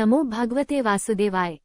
નમો ભગવતે વાસુદેવાય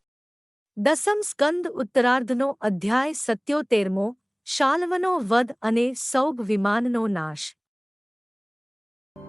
દસમ સ્કંદ ઉત્તરાર્ધનો અધ્યાય સત્યોતેરમો શાલ્વનો વધ અને સૌભ વિમાનનો નાશ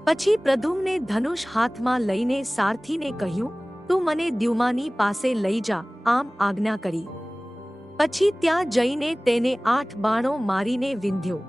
પછી પ્રધુમને ધનુષ હાથમાં લઈને સારથીને કહ્યું, તું મને દ્યુમાની પાસે લઈ જા, આમ આજ્ઞા કરી. પછી ત્યાં જઈને તેને આઠ બાણો મારીને વિંધ્યો.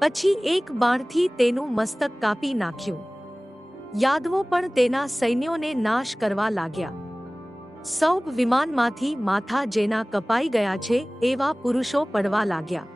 પછી એક બાણથી તેનું મસ્તક કાપી નાખ્યું. યાદવો પણ તેના સૈન્યોને નાશ કરવા લાગ્યા. સૌભ વિમાનમાંથી માથા જેના કપાઈ ગયા છે એવા પુરુષો પડવા લાગ્યા.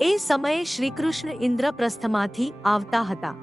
એ સમયે શ્રીકૃષ્ણ ઇન્દ્રપ્રસ્થમાંથી આવતા હતા.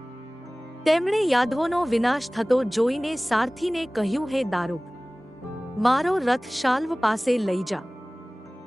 તેમણે યાદવોનો વિનાશ થતો જોઈને સારથીને કહ્યું, હે દારૂક, મારો રથ શાલ્વ પાસે લઈ જા.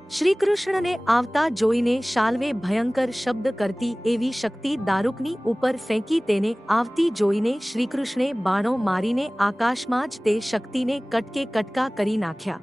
શ્રીકૃષ્ણને આવતા જોઈને શાલ્વે ભયંકર શબ્દ કરતી એવી શક્તિ દારૂકની ઉપર ફેંકી તેને આવતી જોઈને શ્રીકૃષ્ણે બાણો મારીને આકાશમાં જ તે શક્તિને કટકે કટકા કરી નાખ્યા.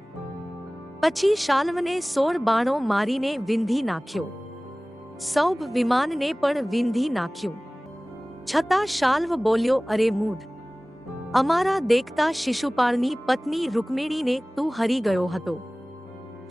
પછી શાલ્વને સોળ બાણો મારીને વિંધી નાખ્યો. સૌભ વિમાનને પણ વિંધી નાખ્યું. છતાં શાલ્વ બોલ્યો, અરે મૂઢ! અમારા દેખતા શિશુપાળની પત્ની રૂકમિણીને તું હરી ગયો હતો.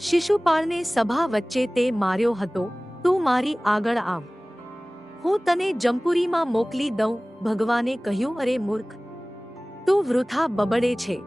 શિશુપાળને સભા વચ્ચે તે માર્યો હતો, તું મારી આગળ આવ. હું તને જંપુરીમાં મોકલી દઉં. ભગવાને કહ્યું, અરે મૂર્ખ! તું વૃથા બબડે છે.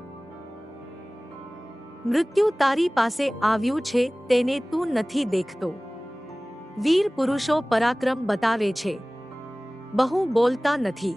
મૃત્યુ તારી પાસે આવ્યું છે, તેને તું નથી દેખતો. વીર પુરુષો પરાક્રમ બતાવે છે. બહુ બોલતા નથી.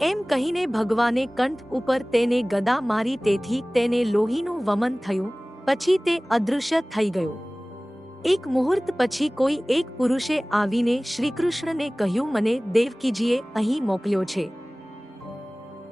એમ કહીને ભગવાને કંઠ ઉપર તેને ગદા મારી તેથી તેને લોહીનું વમન થયું પછી તે અદૃશ્ય થઈ ગયો. એક મુહૂર્ત પછી કોઈ એક પુરુષે આવીને શ્રીકૃષ્ણને કહ્યું, મને દેવકીજીએ અહીં મોકલ્યો છે.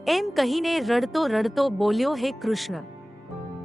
એમ કહીને રડતો રડતો બોલ્યો, હે કૃષ્ણ,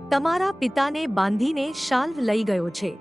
તમારા પિતાને બાંધીને શાલ્વ લઈ ગયો છે.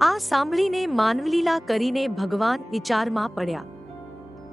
આ સાંભળીને માનવલીલા કરીને ભગવાન વિચારમાં પડ્યા.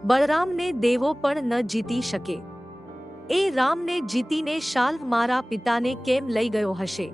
બળરામને દેવો પણ ન જીતી શકે. એ રામને જીતીને શાલ્વ મારા પિતાને કેમ લઈ ગયો હશે?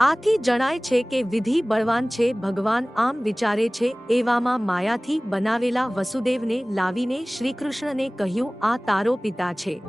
આથી જણાય છે કે વિધિ બળવાન છે, ભગવાન આમ વિચારે છે, એવામાં માયાથી બનાવેલા વસુદેવને લાવીને શ્રીકૃષ્ણને કહ્યું, આ તારો પિતા છે.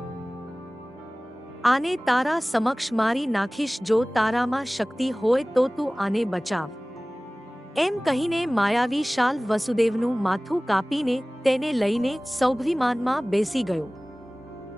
આને તારા સમક્ષ મારી નાખીશ, જો તારામાં શક્તિ હોય તો તું આને બચાવ. એમ કહીને માયાવી શાલ વસુદેવનું માથું કાપીને તેને લઈને સૌભિમાનમાં બેસી ગયો.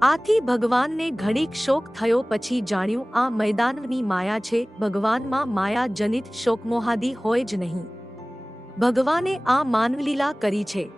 આથી ભગવાનને ઘડીક શોક થયો પછી જાણ્યું, આ મેદાનની માયા છે, ભગવાનમાં માયા જનિત શોકમોહાદી હોય જ નહીં. ભગવાને આ માનવલીલા કરી છે.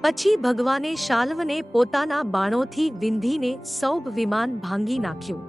પછી ભગવાને શાલ્વને પોતાના બાણોથી વિંધીને સૌભ વિમાન ભાંગી નાખ્યું.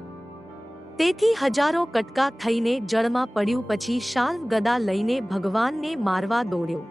તેથી હજારો કટકા થઈને જળમાં પડ્યું પછી શાલ્વ ગદા લઈને ભગવાનને મારવા દોડ્યો.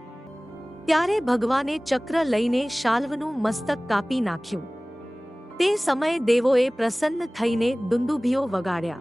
ત્યારે ભગવાને ચક્ર લઈને શાલ્વનું મસ્તક કાપી નાખ્યું. તે સમયે દેવોએ પ્રસન્ન થઈને દુંદુભીઓ વગાડ્યા.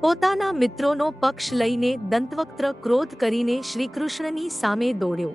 પોતાના મિત્રોનો પક્ષ લઈને દંતવક્ત્ર ક્રોધ કરીને શ્રીકૃષ્ણની સામે દોડ્યો.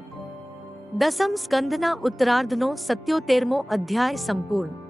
દસમ સ્કંદના ઉત્તરાર્ધનો સત્યોતેરમો અધ્યાય સંપૂર્ણ.